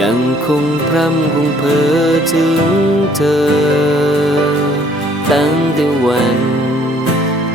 ยังคงพร่ำคงเพ้อถึงเธอ ตั้งแต่วัน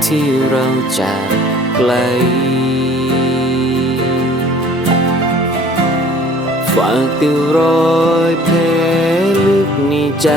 ที่เราจากไกล ฝากติวรอยแผลลึกในใจ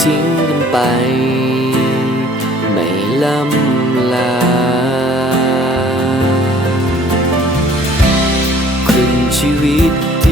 ทิ้งกันไป ไม่ล้ำลา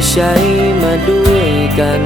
ที่ใช้มาด้วยกัน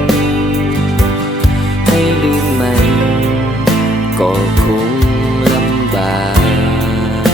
ให้ลืมมัน ก็คงลำบาก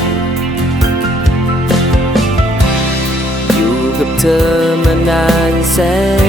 อยู่กับเธอมานานแส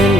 นนาน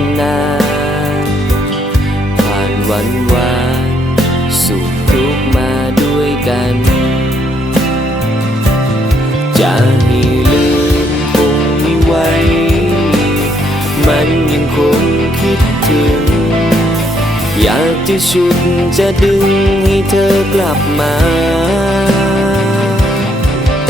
อยากจะชุดจะดึงให้เธอกลับมา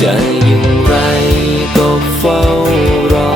จะอย่างไรก็เฝ้ารอ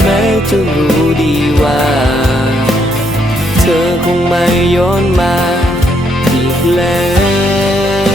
แม้จะรู้ดีว่า เธอคงไม่ย้อนมาอีกแล้ว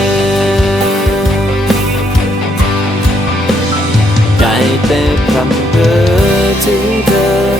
ได้แต่พรำเพ้อถึงเธอ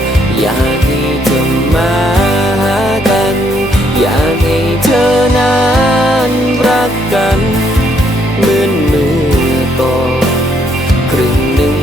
ครึ่งหนึ่ง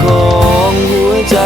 ของหัวใจ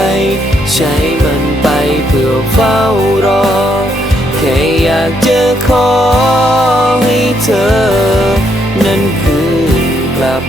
ใช้มันไปเพื่อเฝ้ารอ แค่อยากจะขอให้เธอ นั้นคืนกลับ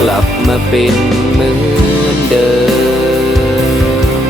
กลับมาเป็นเหมือนเดิม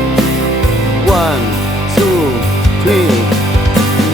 one two three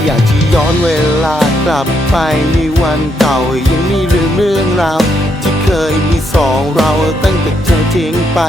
อยากจะย้อนเวลากลับไปในวันเก่ายังไม่ลืมเรื่องราวที่ ยมีสองเราตั้งแต่เธอทิ้งไป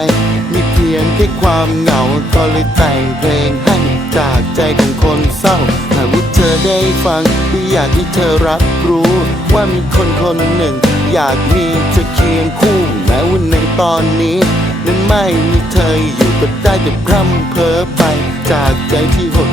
มีเพียงแค่ความเหงา ก็เลยแต่งเพลงให้จากใจของคนเศร้า หากว่าเธอได้ฟังก็อยากให้เธอรับรู้ ว่ามีคนคนหนึ่ง อยากมีเธอเคียงคู่แม้ว่าในตอนนี้ นั้นไม่มีเธออยู่ก็ได้แต่พร่ำเพ้อไป จากใจที่หด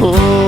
หู่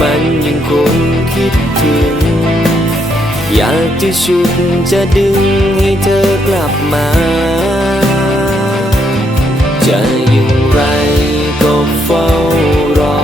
มันยังคงคิดถึง อยากจะชุดจะดึงให้เธอกลับมา จะอย่างไรก็เฝ้ารอ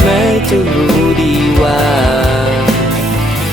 แม้จะรู้ดีว่า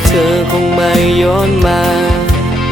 เธอคงไม่ย้อนมา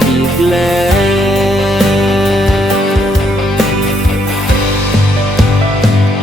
อีกแล้ว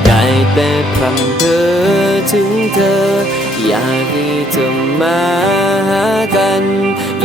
ได้แต่พรำเพ้อ ถึงเธอ อยากให้เธอมาหากัน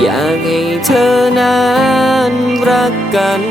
อยากให้เธอนั้นรักกัน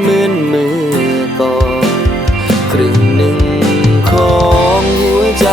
เหมือนเมื่อก่อนครึ่งหนึ่งของหัวใจ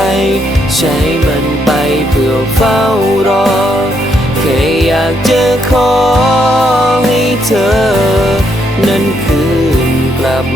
ใช้มันไปเพื่อเฝ้ารอ แค่อยากจะขอให้เธอ นั้นคืนกลับ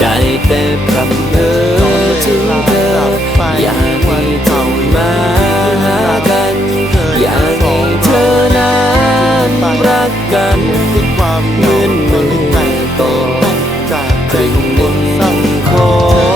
ได้แต่ กันด้วยความเหมือนมือก่อจากครึ่งหนึ่งขอ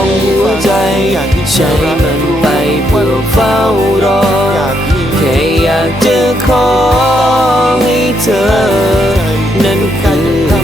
งหัวใจใช้มันไปเพื่อเฝ้ารอแค่อยากจะขอให้เธอ นั้นคื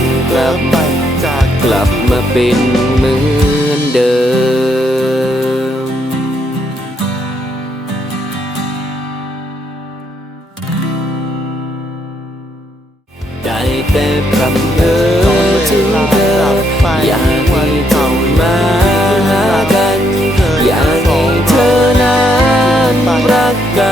นกลับไปจากกลับมาเป็นเหมือนเดิม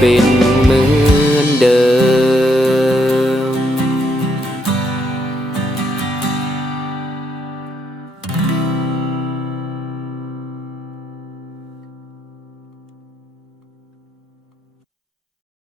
นั้